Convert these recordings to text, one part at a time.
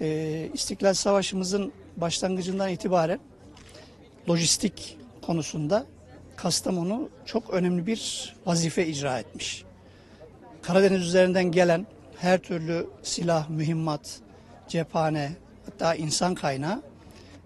Ee, İstiklal Savaşımızın başlangıcından itibaren lojistik konusunda Kastamonu çok önemli bir vazife icra etmiş. Karadeniz üzerinden gelen her türlü silah, mühimmat, cephane, hatta insan kaynağı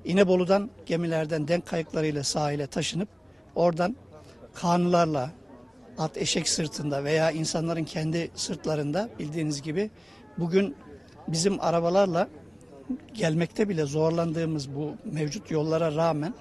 İnebolu'dan gemilerden denk kayıklarıyla sahile taşınıp oradan kanılarla at eşek sırtında veya insanların kendi sırtlarında bildiğiniz gibi bugün bizim arabalarla gelmekte bile zorlandığımız bu mevcut yollara rağmen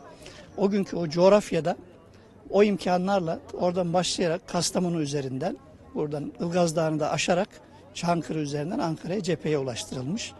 o günkü o coğrafyada o imkanlarla oradan başlayarak Kastamonu üzerinden buradan Ilgaz Dağı'nı da aşarak Çankırı üzerinden Ankara'ya cepheye ulaştırılmış.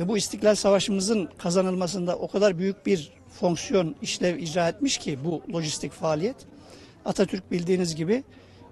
Ve bu İstiklal Savaşımızın kazanılmasında o kadar büyük bir fonksiyon, işlev icra etmiş ki bu lojistik faaliyet. Atatürk bildiğiniz gibi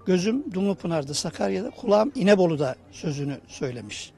gözüm Dumlupınar'da, Sakarya'da, kulağım İnebolu'da sözünü söylemiş.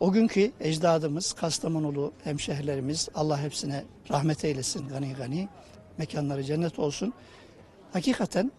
O günkü ecdadımız, Kastamonulu hemşehrilerimiz, Allah hepsine rahmet eylesin gani gani, mekanları cennet olsun. Hakikaten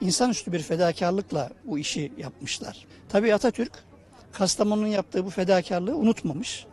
insanüstü bir fedakarlıkla bu işi yapmışlar. Tabii Atatürk Kastamonu'nun yaptığı bu fedakarlığı unutmamış.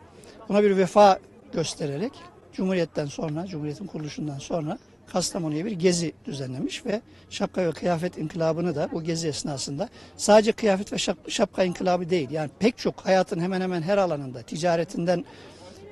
Buna bir vefa göstererek Cumhuriyet'ten sonra, Cumhuriyet'in kuruluşundan sonra Kastamonu'ya bir gezi düzenlemiş ve şapka ve kıyafet inkılabını da bu gezi esnasında sadece kıyafet ve şap- şapka inkılabı değil yani pek çok hayatın hemen hemen her alanında ticaretinden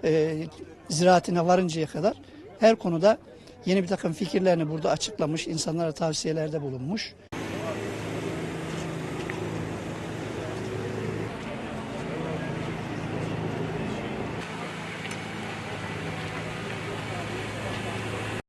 e, ziraatine varıncaya kadar her konuda yeni bir takım fikirlerini burada açıklamış, insanlara tavsiyelerde bulunmuş.